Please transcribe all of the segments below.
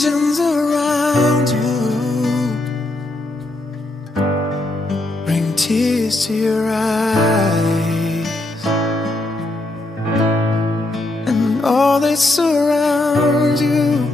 visions around you bring tears to your eyes, and all that surrounds you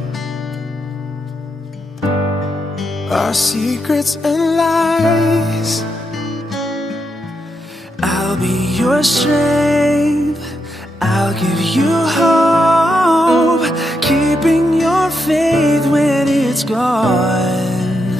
are secrets and lies. I'll be your strength, I'll give you hope. gone.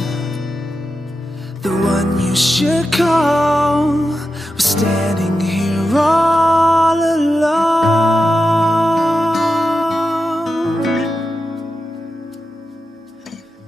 The one you should call was standing here all alone.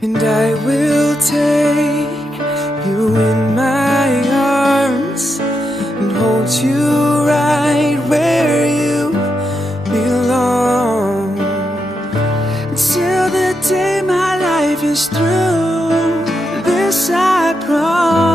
And I will take you in my arms and hold you.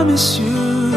promise you.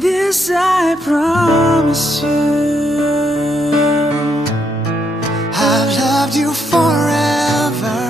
This I promise you. I've loved you forever.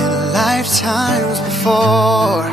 In lifetimes before.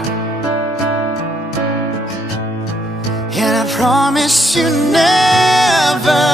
And I promise you never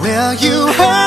will you hurt.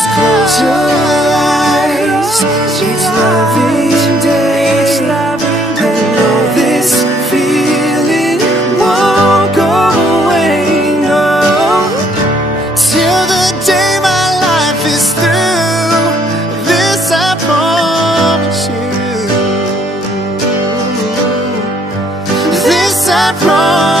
far wrong.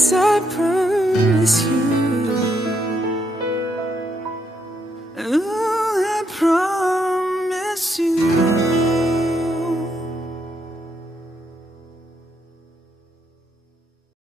I promise you.